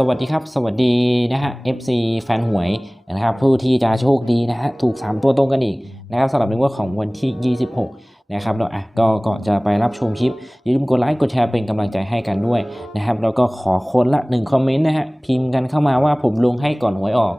สวัสดีครับ สวัสดีนะฮะ FC แฟนหวยนะครับผู้ที่จะโชคดีนะฮะถูก 3 ตัวตรงกันอีกนะครับสำหรับในงวดของวันที่ 26 นะครับเนาะอะก็ก่อนจะไปรับชมคลิป อย่าลืมกดไลค์กดแชร์เป็นกำลังใจให้กันด้วยนะครับแล้วก็ขอคนละ 1 คอมเมนต์นะฮะพิมพ์กันเข้ามาว่าผมลงให้ก่อนหวยออก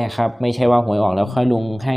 นะครับไม่ใช่ว่าหวยออกแล้วค่อยลงให้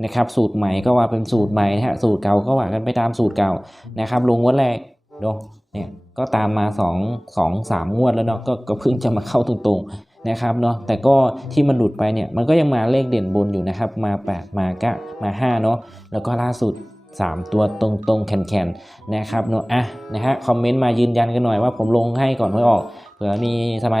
นะครับสูตรใหม่ก็ว่าเป็นสูตรใหม่นะฮะสูตรเก่าก็ว่ากันไปตามสูตรเก่านะครับลงงวดแรกเนาะเนี่ย ก็ตามมา2 2 3งวดแล้วเนาะก็ก็เพิ่งจะมาเข้าตรงๆนะครับเนาะแต่ก็ที่มันหลุดไปเนี่ยมันก็ยังมาเลขเด่นบนอยู่นะครับ มา 8 มา9มา5เนาะแล้วก็ล่าสุด 3 ตัวตรงๆแข็งๆนะครับเนาะอะนะฮะคอมเมนต์มายืนยันกันหน่อยว่าผมลงให้ก่อนหวยออกเผื่อมีสมา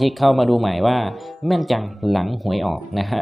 ชิกเข้ามาดูใหม่ว่า แม่นจังหลังหวยออกนะฮะ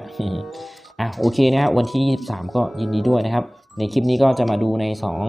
อะโอเคนะฮะวันที่ 23 ก็ยินดีด้วยนะครับ ในคลิปนี้ก็จะมาดูใน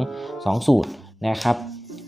2 2 สูตรนะครับ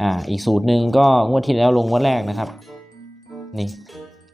อ่าอีกสูตรหนึ่งก็งวดที่แล้วลงงวดแรกนะครับนี่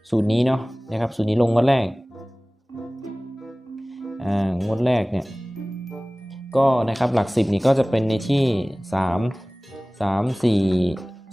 สูตรนี้เนาะนะครับสูตรนี้ลงงวดแรกอ่างวดแรกเนี่ยก็นะครับหลัก 10นี่ก็จะเป็นในที่ 3 3 4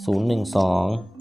0 1 2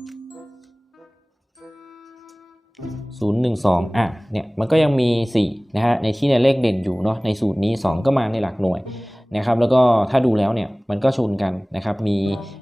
012อะเนี่ยมันก็ยังมี 4 นะฮะในที่ในเลขเด่นอยู่เนาะในสูตรนี้ 2 ก็มาในหลักหน่วย นะครับแล้วก็ถ้าดูแล้วเนี่ยมันก็ชนกันนะครับมี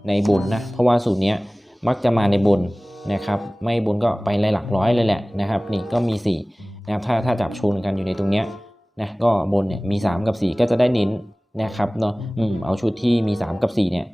ในบนนะเพราะว่าสูตรนี้มักจะมาในบนนะครับไม่บนก็ไปในหลักร้อยเลยแหละนะครับนี่ก็มี4นะครับถ้าถ้าจับชนกันอยู่ในตรงเนี้ยนะก็บนเนี่ยมี 3 กับ 4 ก็จะได้เน้นนะครับเนาะอืมเอาชุดที่มี 3 กับ 4 เนี่ย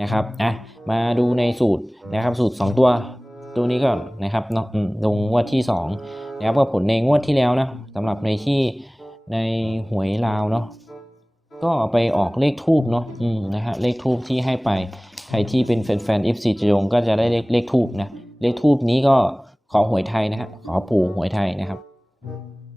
นะครับอะมาดูในสูตรนะครับสูตร 2 ตัวตัวนี้ก่อนนะครับเนาะอืมลงงวดที่2นะครับก็ผลในงวดที่แล้วนะสำหรับในที่ในหวยลาวเนาะ ก็ไปออกเลขทูบเนาะอืมนะฮะเลขทูบที่ให้ไป ใครที่เป็นแฟนๆ FC จยงก็จะได้เลขเลขทูบนะ เลขทูบนี้ก็ขอหวยไทยนะฮะขอปู่หวยไทยนะครับ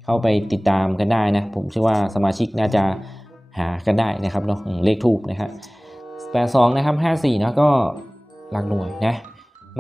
เข้าไปติดตามกันได้นะ ผมเชื่อว่าสมาชิกน่าจะหากันได้นะครับเนาะอืมเลขทูบนะฮะแปดสองนะครับห้าสี่นะก็หลักหน่วยนะ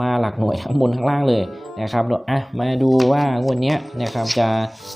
มาหลักหน่วยทั้งบนทั้งล่างเลยนะครับเนาะอะมาดูว่างวดนี้นะครับจะ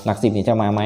หลักสิบเนี่ยจะมาไหม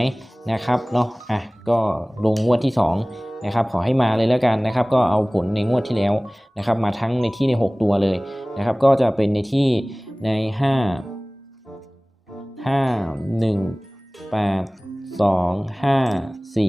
นะครับเนาะอะก็ลงงวดที่2นะครับขอให้มาเลยแล้วกันนะครับ ก็เอาผลในงวดที่แล้วนะครับ มาทั้งในที่ใน 6 ตัวเลยนะครับ ก็จะเป็นในที่ใน 5 5 1 8 2 5 4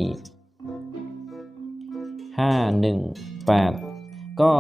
5 1 8 ก็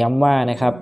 ย้ำว่านะครับ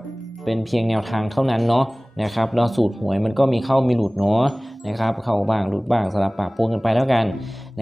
เป็นเพียงแนวทางเท่านั้นเนาะ นะครับเนาสูตรหวยมันก็มีเข้ามีหลุดเนาะนะครับเข้าบ้างหลุดบ้างสลับปะปนกันไปแล้วกัน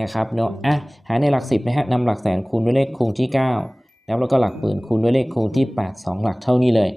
นะครับเนาะอะหาในหลัก 10นะฮะนำหลักแสนคูณด้วยเลขคูณที่ 9 แล้วเราก็หลักหมื่นคูณด้วยเลขคูณที่ 8 2 หลักเท่านี้เลย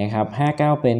นะครับ59 เป็น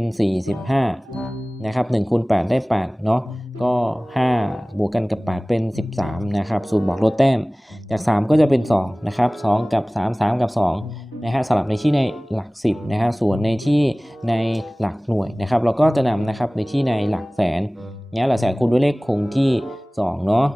45นะครับ1คูณ8 ได้8เนาะก็ 5 บวกกันกับ 8 เป็น 13นะครับสูตรบอกลดแต้ม จาก 3 ก็จะเป็น2นะครับ2กับ 3 3 กับ 2 นะฮะสลับในที่ในหลัก 10นะฮะส่วนในที่ในหลักหน่วยนะครับ เราก็จะนำนะครับในที่ในหลักแสนเนี่ยหลักแสนคูณด้วยเลขคงที่2เนาะ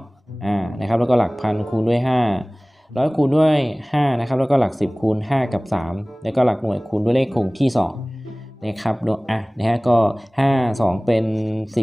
อ่านะครับแล้วก็หลักพันคูณด้วย5ร้อยคูณด้วย5นะครับแล้วก็หลัก 10 คูณ 5 กับ 3 แล้วก็หลักหน่วยคูณด้วยเลขคงที่2นะครับเนาะอะนะฮะก็ 5 2 เป็น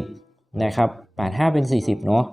10นะครับ8 5 เป็น 40เนาะ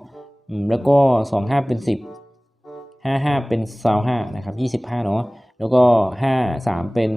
อืมแล้วก็ 2 5 เป็น 10 5 5 เป็น25นะครับ25เนาะ แล้วก็ 5 3 เป็น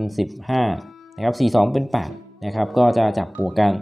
15นะครับ4 2 เป็น8นะครับก็จะจับบวกกัน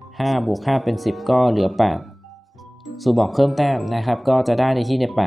5 บวก 5 เป็น 10 ก็เหลือ 8 สูตรบอกเพิ่มแต้มนะครับ ก็จะได้ในที่ใน 8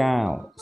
9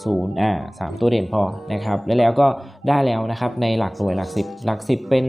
0อ่า3ตัวเด่นพอนะครับแล้วแล้วก็ได้แล้วนะครับในหลักหน่วยหลัก 10 หลัก 10 เป็น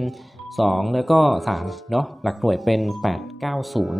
2 แล้วก็3เนาะหลักหน่วยเป็น 8 9 0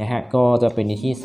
นะฮะก็จะเป็นในที่ 3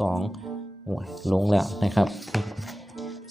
2โอ้ยลงแล้วนะครับ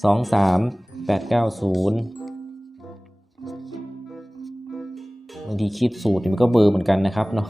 2 3 8 9 0างทีคิดสูตรมันก็เบอร์เหมือนกันนะครับเนาะ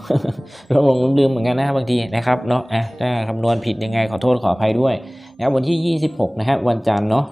เราลงลืมเหมือนกันนะครับบางทีนะครับเนาะอะถ้าคำนวณผิดยังไงขอโทษขออภัยด้วยนะครับวันที่ 26 นะฮะวันจันทร์เนาะ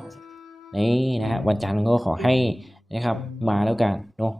นี่นะฮะวันจันทร์ก็ขอให้นะครับมาแล้วกันเนาะ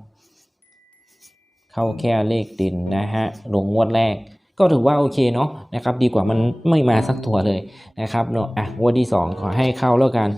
เข้าแค่เลขตินนะฮะลงงวดแรก ก็ถือว่าโอเคเนาะนะครับดีกว่ามันไม่มาสักตัวเลยนะครับเนาะอะงวดที่ 2 ขอให้เข้าแล้วกัน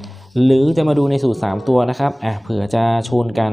หรือจะมาดูในสูตร 3 ตัวนะครับอะเผื่อจะชนกัน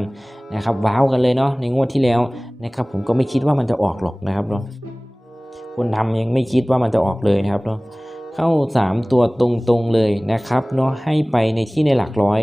นะครับว้าวกันเลยเนาะในงวดที่แล้วนะครับผมก็ไม่คิดว่ามันจะออกหรอกนะครับเนาะคนทำยังไม่คิดว่ามันจะออกเลยนะครับเนาะเข้า 3 ตัวตรงๆเลยนะครับเนาะให้ไปในที่ในหลักร้อย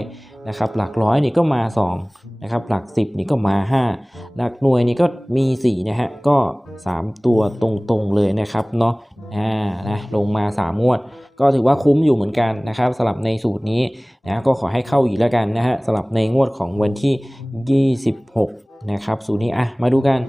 นะครับหลักร้อยนี่ก็มา2นะครับหลัก 10นี่ก็มา 5 หลักหน่วยนี่ก็มี4นะฮะก็ 3 ตัวตรงๆเลยนะครับเนาะอ่านะลงมา 3 งวด ก็ถือว่าคุ้มอยู่เหมือนกันนะครับสำหรับในสูตรนี้นะก็ขอให้เข้าอีกแล้วกันนะฮะสำหรับในงวดของวันที่ 26นะครับสูตรนี้อะมาดูกัน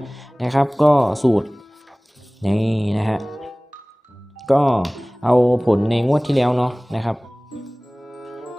นะครับก็สูตรนี่นะฮะก็เอาผลในงวดที่แล้วเนาะนะครับ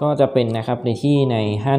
ก็จะเป็นนะครับในที่ใน 51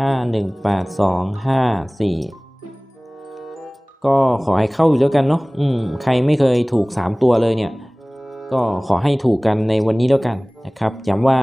518254 ก็ขอให้เข้าอยู่แล้วกันเนาะอืมใครไม่เคยถูก 3 ตัวเลยเนี่ย ก็ขอให้ถูกกันในวันนี้แล้วกันนะครับย้ำว่า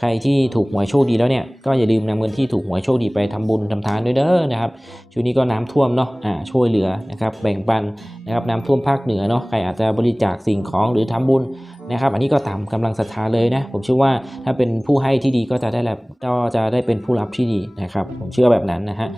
ใครที่ถูกหวยโชคดีแล้วเนี่ยก็อย่าลืมนำเงินที่ถูกหวยโชคดีไปทำบุญทำทานด้วยเด้อนะครับช่วงนี้ก็น้ำท่วมเนาะอ่าช่วยเหลือนะครับแบ่งปันนะครับน้ำท่วมภาคเหนือเนาะใครอาจจะบริจาคสิ่งของหรือทำบุญนะครับ อันนี้ก็ตามกำลังศรัทธาเลยนะ ผมเชื่อว่าถ้าเป็นผู้ให้ที่ดีก็จะได้แบบก็จะได้เป็นผู้รับที่ดีนะครับ ผมเชื่อแบบนั้นนะฮะ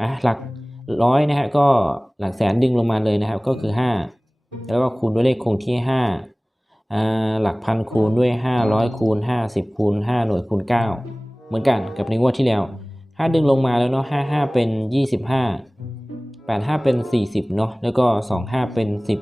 อะหลักร้อยนะฮะก็หลักแสนดึงลงมาเลยนะครับ ก็คือ 5 แล้วก็คูณด้วยเลขคงที่5อ่าหลักพันคูณด้วย 500คูณ50คูณ5หน่วยคูณ 9 เหมือนกันกับในงวดที่แล้วถ้าดึงลงมาแล้วเนาะ55 เป็น 25 85 เป็น 40เนาะแล้วก็ 25 เป็น 10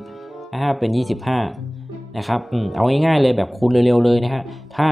55 เป็น 25 นะครับเอาง่ายๆเลยแบบคูณเร็วๆเลยนะฮะถ้า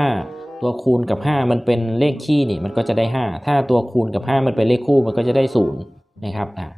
ตัวคูณกับ 5 มันเป็นเลขคี่นี่มันก็จะได้ 5 ถ้าตัวคูณกับ 5 มันเป็นเลขคู่มันก็จะได้0นะครับอ่า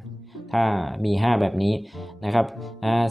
ถ้ามี 5 แบบนี้นะครับอ่า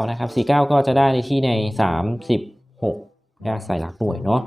49นะครับ49 ก็จะได้ในที่ใน 36นะใส่หลักหน่วยเนาะ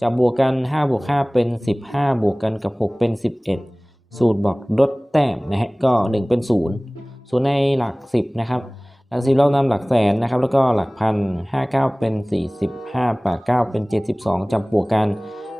จะบวกกัน 5 บวก 5 เป็น 15 บวกกันกับ 6 เป็น 11 สูตรบอกลดแต้มนะฮะก็ 1 เป็น 0 ส่วนในหลัก 10 นะครับ หลัก10เรานำหลักแสนนะครับ แล้วก็หลักพัน59เก้าเป็น45 89เก้าเป็น72จับบวกกัน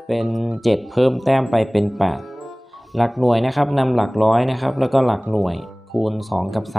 เป็น7เพิ่มแต้มไปเป็น8หลักหน่วยนะครับนำหลักร้อยนะครับ แล้วก็หลักหน่วยคูณ2กับ3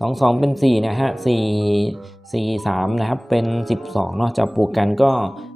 2 2เป็น4นะฮะ4 4 3นะครับเป็น12เนาะจะบวกกันก็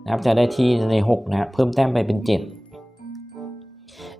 นะครับจะได้ที่ใน6นะฮะเพิ่มแต้มไปเป็น7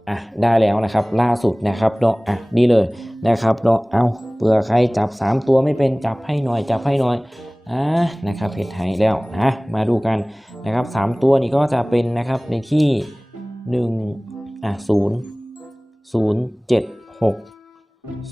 อะได้แล้วนะครับล่าสุดนะครับเนาะอะนี่เลยนะครับเนาะเอาเผื่อใครจับ 3 ตัวไม่เป็นจับให้หน่อยจับให้หน่อยอะนะครับเพจไทยแล้วนะมาดูกันนะครับ 3 ตัวนี้ก็จะเป็นนะครับในที่1อะ0 0 7 6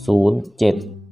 0 7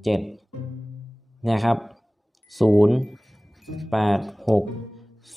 7นะครับ0 8 6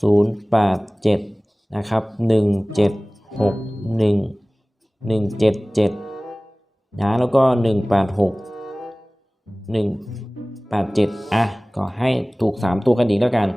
0 8 7นะครับ1 7 6 1 1 7 7นะแล้วก็ 1 8 6 1 8 7อะก็ให้ถูก 3 ตัวกันอีกแล้วกัน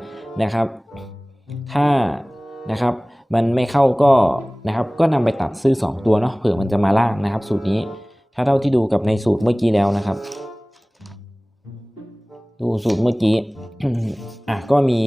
นะครับ ถ้านะครับมันไม่เข้าก็นะครับก็นำไปตัดซื้อ 2 ตัวเนาะเผื่อมันจะมาล่างนะครับ สูตรนี้ถ้าเท่าที่ดูกับในสูตรเมื่อกี้แล้วนะครับ ดูสูตรเมื่อกี้อะก็มี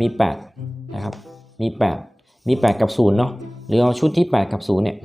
มี8นะครับมี 8 มี 8 กับ0เนาะหรือเอาชุดที่ 8 กับ0เนี่ย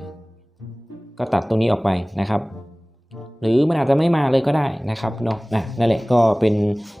ก็ตัดตรงนี้ออกไปนะครับ หรือมันอาจจะไม่มาเลยก็ได้นะครับเนาะนั่นแหละก็เป็น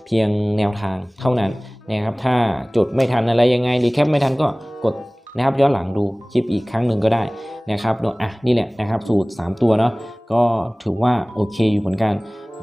เพียงแนวทางเท่านั้นนะครับ ถ้าจดไม่ทันอะไรยังไงรือแคปไม่ทันก็กดนะครับย้อนหลังดูคลิปอีกครั้งหนึ่งก็ได้นะครับเนาะอะนี่แหละนะครับสูตร 3 ตัวเนาะก็ถือว่าโอเคอยู่เหมือนกัน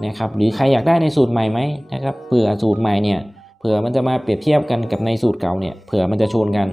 นะครับหรือใครอยากได้ในสูตรใหม่ไหมนะครับเผื่อสูตรใหม่เนี่ย ผื่อมันจะมาเปรียบเทียบกันกับในสูตรเก่าเนี่ยเผื่อมันจะชนกัน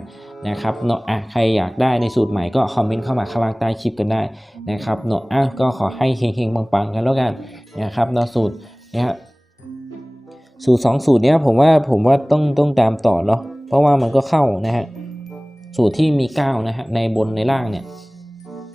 นะครับเนาะอะใครอยากได้ในสูตรใหม่ก็คอมเมนต์เข้ามาข้างล่างใต้คลิปกันได้นะครับเนาะอะก็ขอให้เฮงๆปังๆกันแล้วกันนะครับเนาะสูตรเนี่ยสูตรสองสูตรเนี้ยผมว่าผมว่าต้องต้องตามต่อเนาะเพราะว่ามันก็เข้านะฮะสูตรที่มี9นะฮะในบนในล่างเนี่ย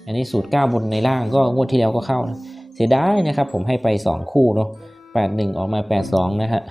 อันนี้สูตร 9 บนในล่างก็งวดที่แล้วก็เข้านะเสียดายนะครับผมให้ไป 2 คู่เนาะ81 ออกมา 82 นะฮะ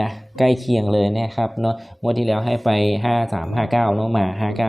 นะใกล้เคียงเลยนะครับเนาะงวดที่แล้วให้ไป 53 59เนาะมา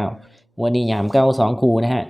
59งวดนี้ยาม9 2คู่นะฮะ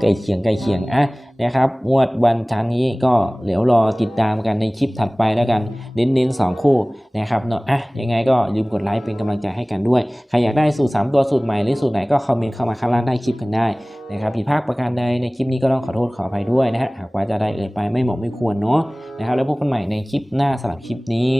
ใกล้เคียงใกล้เคียงอะนะครับงวดวันจันทร์นี้ก็เดี๋ยวรอติดตามกันในคลิปถัดไปแล้วกันเน้นๆ2คู่นะครับเนาะอะยังไงก็ลืมกดไลค์เป็นกำลังใจให้กันด้วยใครอยากได้สูตร 3 ตัวสูตรใหม่หรือสูตรไหนก็คอมเมนต์เข้ามาข้างล่างใต้คลิปกันได้นะครับผิดพลาดประการใดในคลิปนี้ก็ต้องขอโทษขออภัยด้วยนะฮะหากว่าจะได้เอ่ยไปไม่เหมาะไม่ควรเนาะนะครับแล้วพบกันใหม่ในคลิปหน้าสำหรับคลิปนี้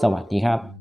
สวัสดีครับ